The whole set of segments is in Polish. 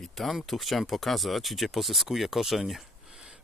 Witam. Tu chciałem pokazać, gdzie pozyskuję korzeń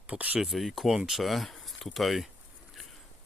pokrzywy i kłącze. Tutaj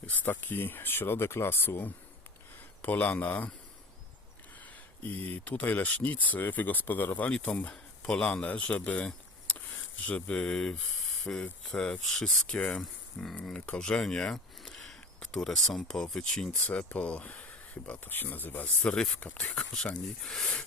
jest taki środek lasu, polana. I tutaj leśnicy wygospodarowali tą polanę, żeby, żeby te wszystkie mm, korzenie, które są po wycince, po chyba to się nazywa zrywka tych korzeni,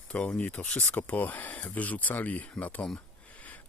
to oni to wszystko po, wyrzucali na tą,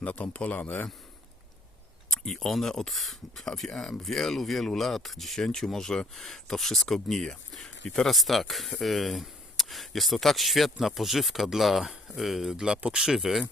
na tą polanę. I one od, ja wiem, wielu, wielu lat, dziesięciu może, to wszystko gnije. I teraz tak, y, jest to tak świetna pożywka dla, y, dla pokrzywy,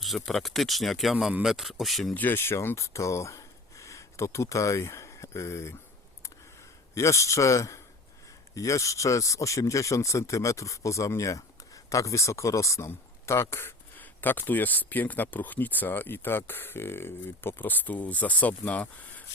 że praktycznie jak ja mam 1,80 m, to, to tutaj y, jeszcze, jeszcze z 80 cm poza mnie tak wysoko rosną. Tak, tak tu jest piękna próchnica i tak y, po prostu zasobna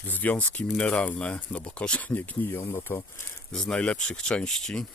w związki mineralne, no bo korzenie gniją, no to z najlepszych części.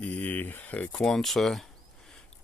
I y, kłącze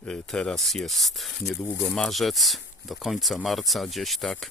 Y, Teraz jest niedługo marzec, do końca marca gdzieś tak,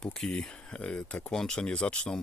póki y, te kłącze nie zaczną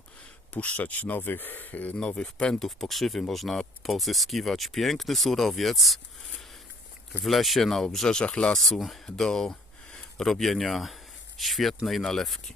puszczać nowych, y, nowych pędów pokrzywy, można pozyskiwać piękny surowiec w lesie, na obrzeżach lasu do robienia świetnej nalewki.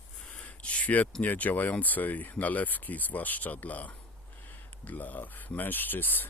Świetnie działającej nalewki, zwłaszcza dla, dla mężczyzn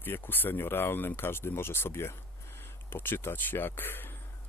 w wieku senioralnym. Każdy może sobie poczytać, jak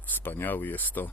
wspaniały jest to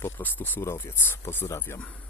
po prostu surowiec. Pozdrawiam.